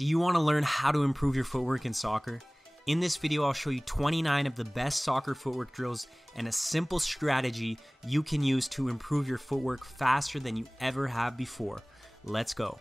Do you want to learn how to improve your footwork in soccer? In this video, I'll show you 29 of the best soccer footwork drills and a simple strategy you can use to improve your footwork faster than you ever have before. Let's go.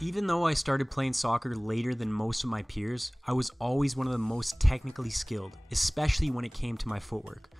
Even though I started playing soccer later than most of my peers, I was always one of the most technically skilled, especially when it came to my footwork.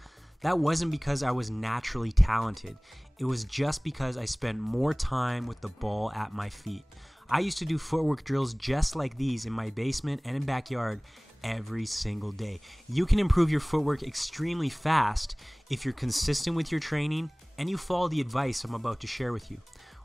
That wasn't because I was naturally talented, it was just because I spent more time with the ball at my feet. I used to do footwork drills just like these in my basement and in backyard every single day. You can improve your footwork extremely fast if you're consistent with your training and you follow the advice I'm about to share with you.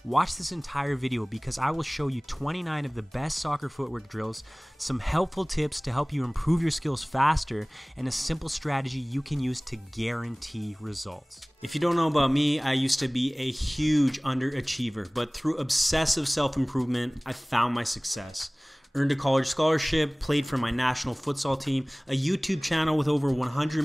Watch this entire video because I will show you 29 of the best soccer footwork drills, some helpful tips to help you improve your skills faster, and a simple strategy you can use to guarantee results. If you don't know about me, I used to be a huge underachiever, but through obsessive self improvement, I found my success earned a college scholarship, played for my national futsal team, a YouTube channel with over 100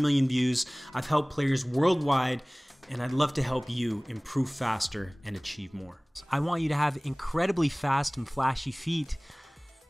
million views. I've helped players worldwide and I'd love to help you improve faster and achieve more. I want you to have incredibly fast and flashy feet,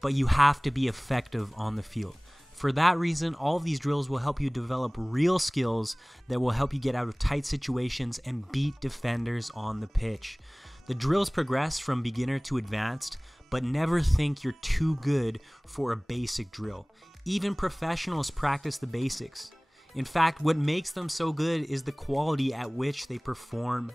but you have to be effective on the field. For that reason, all of these drills will help you develop real skills that will help you get out of tight situations and beat defenders on the pitch. The drills progress from beginner to advanced, but never think you're too good for a basic drill. Even professionals practice the basics. In fact, what makes them so good is the quality at which they perform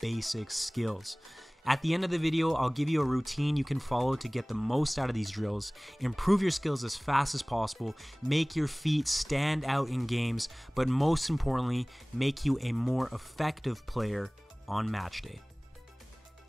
basic skills. At the end of the video, I'll give you a routine you can follow to get the most out of these drills, improve your skills as fast as possible, make your feet stand out in games, but most importantly, make you a more effective player on match day.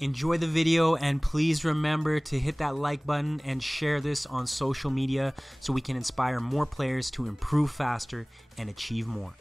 Enjoy the video and please remember to hit that like button and share this on social media so we can inspire more players to improve faster and achieve more.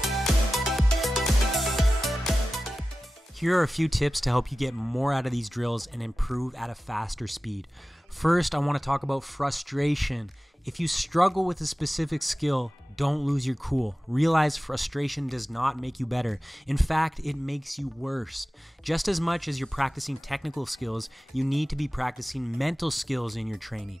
Here are a few tips to help you get more out of these drills and improve at a faster speed. First, I want to talk about frustration. If you struggle with a specific skill, don't lose your cool. Realize frustration does not make you better. In fact, it makes you worse. Just as much as you're practicing technical skills, you need to be practicing mental skills in your training.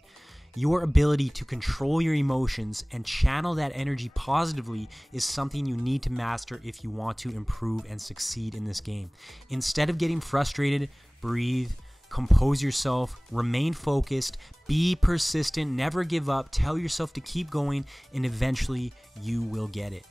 Your ability to control your emotions and channel that energy positively is something you need to master if you want to improve and succeed in this game. Instead of getting frustrated, breathe, compose yourself, remain focused, be persistent, never give up, tell yourself to keep going, and eventually you will get it.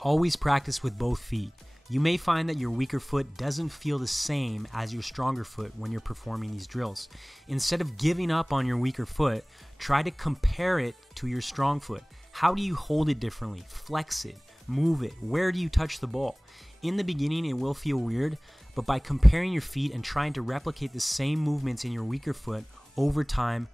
Always practice with both feet. You may find that your weaker foot doesn't feel the same as your stronger foot when you're performing these drills. Instead of giving up on your weaker foot, try to compare it to your strong foot. How do you hold it differently? Flex it, move it. Where do you touch the ball? In the beginning, it will feel weird, but by comparing your feet and trying to replicate the same movements in your weaker foot, over time,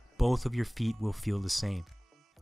both of your feet will feel the same.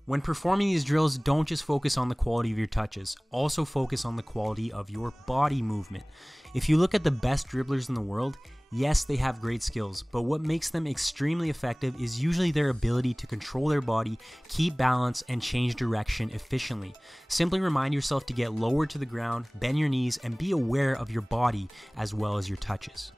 When performing these drills, don't just focus on the quality of your touches, also focus on the quality of your body movement. If you look at the best dribblers in the world, yes, they have great skills, but what makes them extremely effective is usually their ability to control their body, keep balance, and change direction efficiently. Simply remind yourself to get lower to the ground, bend your knees, and be aware of your body as well as your touches.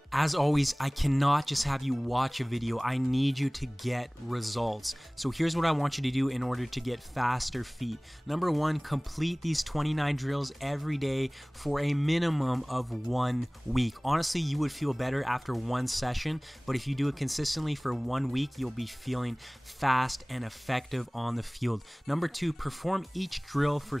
As always, I cannot just have you watch a video. I need you to get results. So here's what I want you to do in order to get faster feet. Number one, complete these 29 drills every day for a minimum of one week. Honestly, you would feel better after one session, but if you do it consistently for one week, you'll be feeling fast and effective on the field. Number two, perform each drill for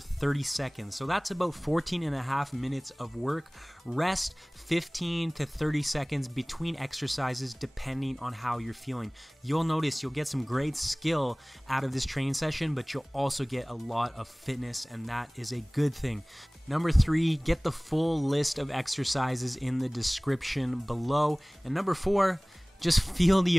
30 seconds. So that's about 14 and a half minutes of work. Rest 15 to 30 seconds between exercises depending on how you're feeling. You'll notice you'll get some great skill out of this training session, but you'll also get a lot of fitness, and that is a good thing. Number three, get the full list of exercises in the description below. And number four, just feel the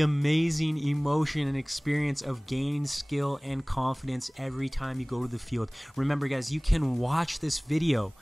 amazing emotion and experience of gaining skill and confidence every time you go to the field. Remember, guys, you can watch this video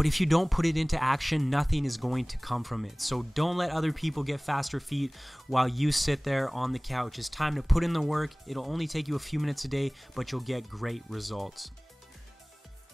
but if you don't put it into action, nothing is going to come from it. So don't let other people get faster feet while you sit there on the couch. It's time to put in the work. It'll only take you a few minutes a day, but you'll get great results.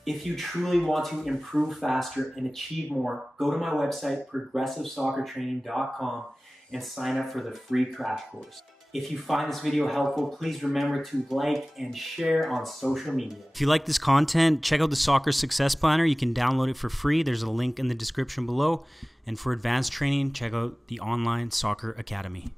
If you truly want to improve faster and achieve more, go to my website, progressivesoccertraining.com, and sign up for the free crash course. If you find this video helpful, please remember to like and share on social media. If you like this content, check out the Soccer Success Planner. You can download it for free. There's a link in the description below. And for advanced training, check out the Online Soccer Academy.